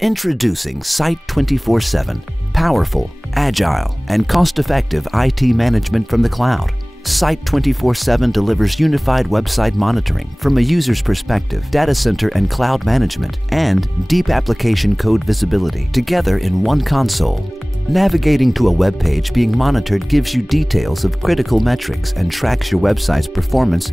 Introducing Site 24-7, powerful, agile, and cost-effective IT management from the cloud. Site 24-7 delivers unified website monitoring from a user's perspective, data center and cloud management, and deep application code visibility together in one console. Navigating to a web page being monitored gives you details of critical metrics and tracks your website's performance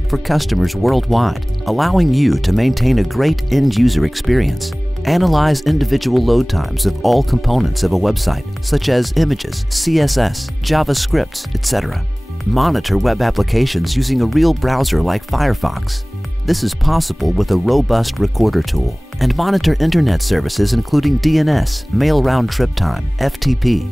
for customers worldwide, allowing you to maintain a great end-user experience. Analyze individual load times of all components of a website, such as images, CSS, JavaScripts, etc. Monitor web applications using a real browser like Firefox. This is possible with a robust recorder tool. And monitor internet services including DNS, mail round trip time, FTP,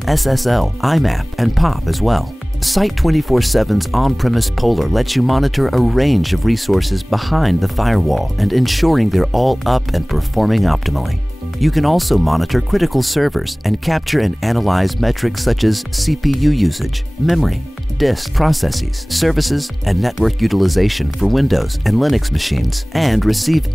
SSL, IMAP, and POP as well. Site 24-7's on-premise Poller lets you monitor a range of resources behind the firewall and ensuring they're all up and performing optimally. You can also monitor critical servers and capture and analyze metrics such as CPU usage, memory, disk processes, services, and network utilization for Windows and Linux machines, and receive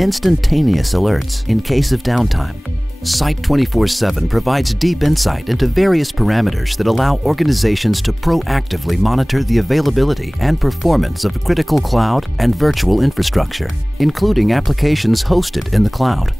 instantaneous alerts in case of downtime. Site 24-7 provides deep insight into various parameters that allow organizations to proactively monitor the availability and performance of critical cloud and virtual infrastructure, including applications hosted in the cloud.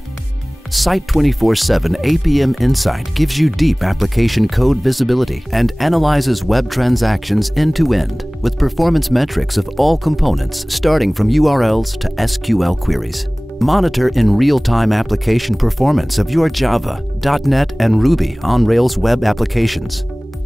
Site 24-7 APM Insight gives you deep application code visibility and analyzes web transactions end-to-end -end with performance metrics of all components starting from URLs to SQL queries. Monitor in real-time application performance of your Java, .NET, and Ruby on Rails web applications.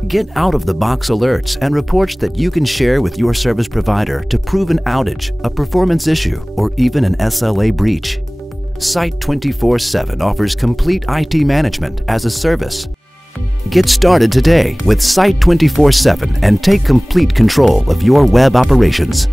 Get out-of-the-box alerts and reports that you can share with your service provider to prove an outage, a performance issue, or even an SLA breach. Site 24-7 offers complete IT management as a service. Get started today with Site 24-7 and take complete control of your web operations.